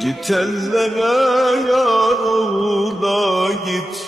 Git ellere yar da git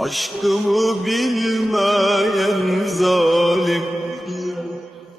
Aşkımı bilmeyen zalim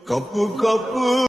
Kapı kapı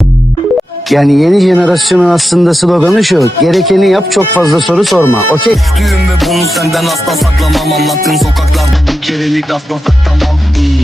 Yani yeni jenerasyonun aslında sloganı şu. Gerekeni yap çok fazla soru sorma. Okey? Düğün ve bunu senden asla saklamam Anlattığın sokaklar Kerelik asla saklamam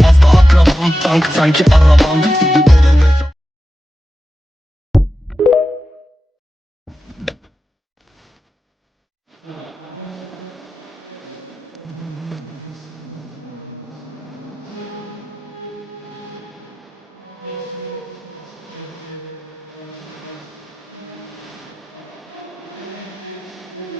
Asla akrabam tank sanki arabam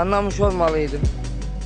anlamış olmalıydım.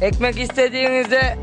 Ekmek istediğinizde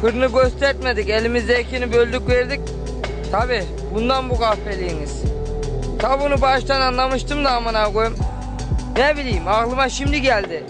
fırını göstermedik. Elimizdekini böldük verdik. Tabi bundan bu kahveliğiniz. Ta bunu baştan anlamıştım da amına koyayım. Ne bileyim aklıma şimdi geldi.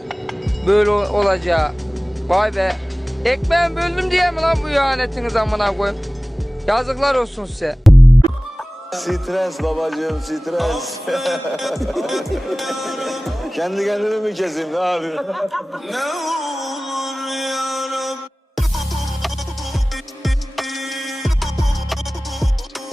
Böyle olacağı. Vay be. Ekmeği böldüm diye mi lan bu ihanetiniz amına koyayım? Yazıklar olsun size. Stres babacığım stres Kendi kendimi mi keseyim ne yapayım? Ne olur yarab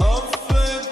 Affet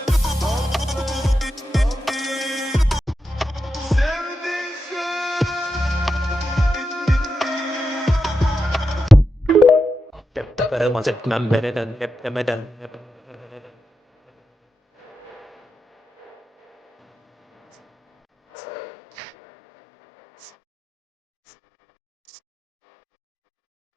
Hep teperemez etmem bereden hep demeden hep.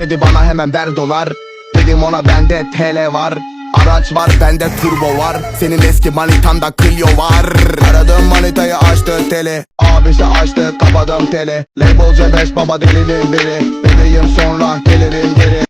Dedi bana hemen ver dolar. Dedim ona bende TL var. Araç var bende turbo var. Senin eski manitanda Clio var. Aradığım manitayı açtı tele Abisi açtı kapadım tele Label C5 baba delinin biri. Bebeğim sonra gelirim geri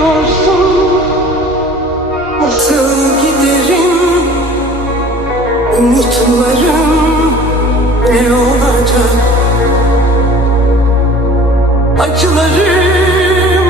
Diyorsun Nasıl giderim? Umutlarım Ne olacak? Acılarım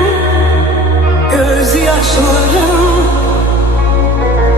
Gözyaşlarım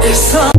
Hesap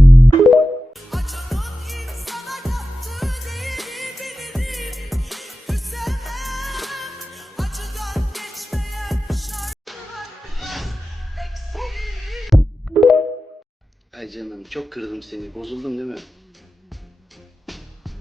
Ay canım çok kırdım seni. Bozuldum değil mi?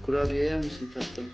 Kurabiye yer misin tatlım?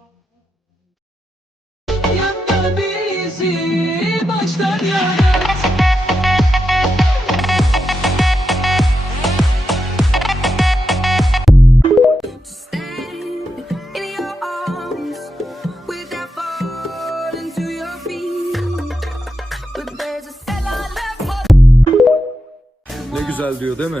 Ne güzel diyor değil mi?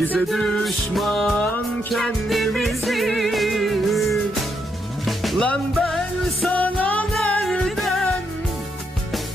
Bize düşman kendimizi Lan ben sana nereden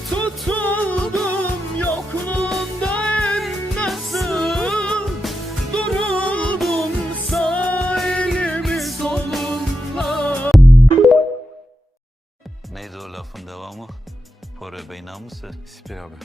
tutuldum yokluğunda en nasıl duruldum sağ elimi solumla Neydi o lafın devamı? Fore Bey namusu. Spin abi.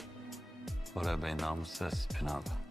Fore Bey namusu Spin abi.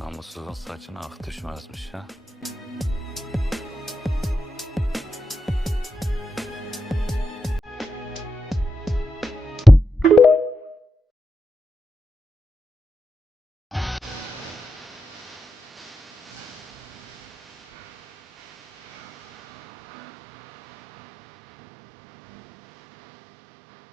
Namussuzun saçına ak düşmezmiş ha.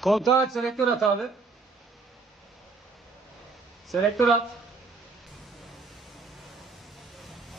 Kontağı aç, selektör at abi. Selektör at.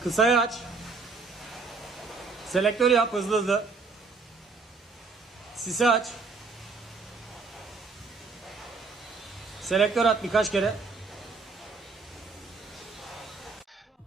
Kısayı aç. Selektör yap hızlı hızlı. Sisi aç. Selektör at birkaç kere.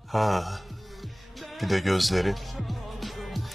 Ha. Bir de gözleri.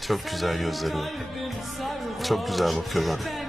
Çok güzel gözleri. Çok güzel bakıyor bana.